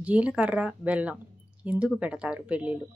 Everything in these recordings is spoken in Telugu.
జీలకర్ర బెల్లం ఎందుకు పెడతారు పెళ్ళిళ్ళు?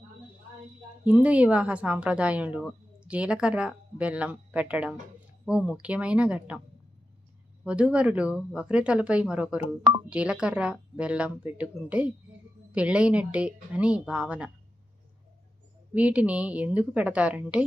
హిందూ వివాహ సాంప్రదాయంలో జీలకర్ర బెల్లం పెట్టడం ఓ ముఖ్యమైన ఘట్టం. వధూవరులు ఒకరి తలపై మరొకరు జీలకర్ర బెల్లం పెట్టుకుంటే పెళ్ళైనట్టే అని భావన. వీటిని ఎందుకు పెడతారంటే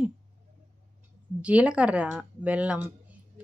జీలకర్ర బెల్లం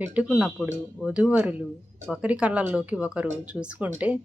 పెట్టుకున్నప్పుడు వధూవరులు ఒకరి కళ్ళల్లోకి ఒకరు చూసుకుంటే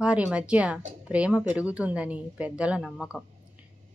వారి మధ్య ప్రేమ పెరుగుతుందని పెద్దల నమ్మకం.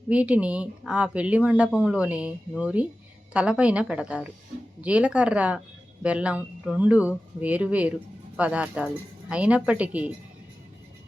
వీటిని ఆ పెళ్ళి మండపంలోనే నూరి తలపైన పెడతారు. జీలకర్ర బెల్లం రెండు వేరువేరు పదార్థాలు అయినప్పటికీ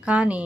కానీ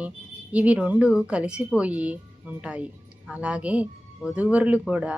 ఇవి రెండు కలిసిపోయి ఉంటాయి. అలాగే వధూవరులు కూడా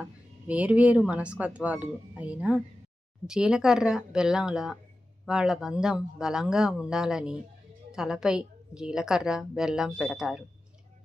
వేర్వేరు మనస్తత్వాలు అయినా జీలకర్ర బెల్లంల వాళ్ళ బంధం బలంగా ఉండాలని తలపై జీలకర్ర బెల్లం పెడతారు.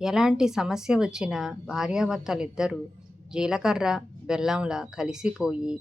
ఎలాంటి సమస్య వచ్చినా భార్యాభర్తలిద్దరూ జీలకర్ర బెల్లంలా కలిసిపోయి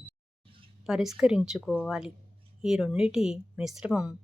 పరిష్కరించుకోవాలి. ఈ రెండిటి మిశ్రమం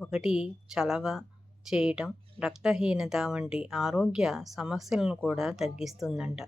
ఒకటి చలవ చేయటం రక్తహీనత వంటి ఆరోగ్య సమస్యలను కూడా తగ్గిస్తుందంట.